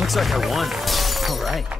Looks like I won. All right.